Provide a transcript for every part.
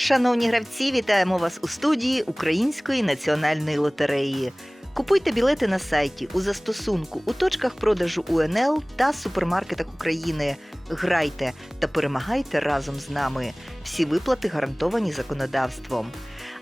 Шановні гравці, вітаємо вас у студії Української національної лотереї. Купуйте білети на сайті у застосунку у точках продажу УНЛ та супермаркетах України. Грайте та перемагайте разом з нами. Всі виплати гарантовані законодавством.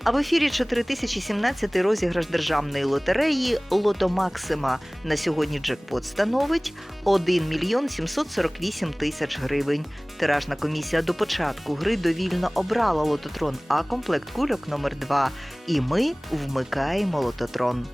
А в ефірі 4017 розіграш державної лотереї Лото Максима. На сьогодні джекпот становить 1 мільйон 748 тисяч гривень. Тиражна комісія до початку гри довільно обрала лототрон А комплект кульок номер 2 І ми вмикаємо лототрон.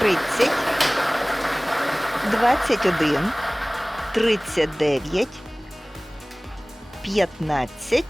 Тридцять, двадцять один, тридцять дев'ять, п'ятнадцять,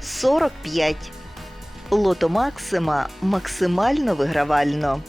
сорок п'ять. Лото Максима максимально вигравально.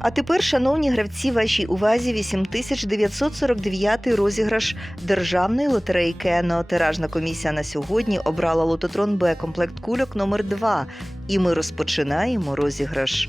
А тепер, шановні гравці, вашій увазі 8949 розіграш державної лотереї Кено. Тиражна комісія на сьогодні обрала лототрон Б комплект кульок номер 2 І ми розпочинаємо розіграш.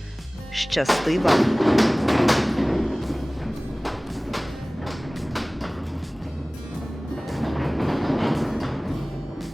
Щасти вам!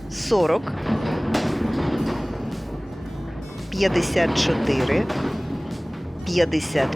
Сорок. П'ятдесят чотири. 55,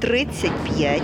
35,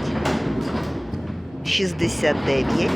69,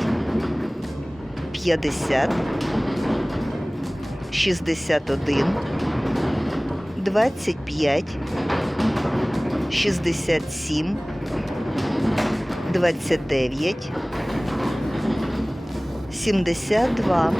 50, 61, 25, 67, 29, 72,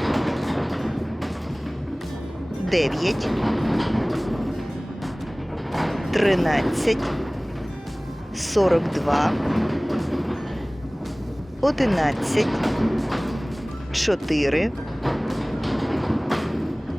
9, тринадцять, сорок два, одинадцять, чотири,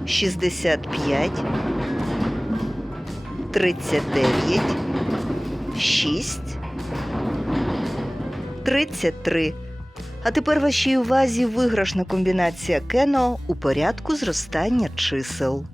шістдесят п'ять, тридцять дев'ять, шість, тридцять три. А тепер вашій увазі виграшна комбінація кено у порядку зростання чисел.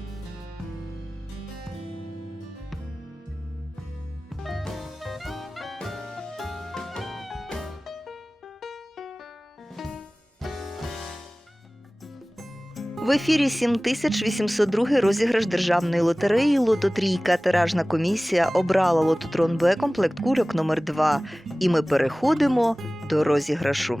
В ефірі 7802 розіграш державної лотереї Лото Трійка. Тиражна комісія обрала лототрон Б комплект кульок номер 2 І ми переходимо до розіграшу.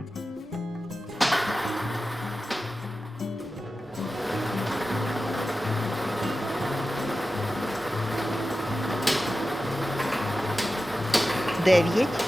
Дев'ять,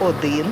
один,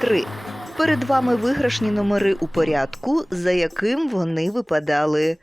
три. Перед вами виграшні номери у порядку, за яким вони випадали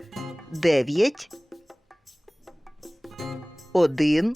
9, 1,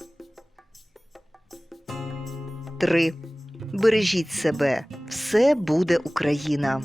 3. Бережіть себе. Все буде Україна.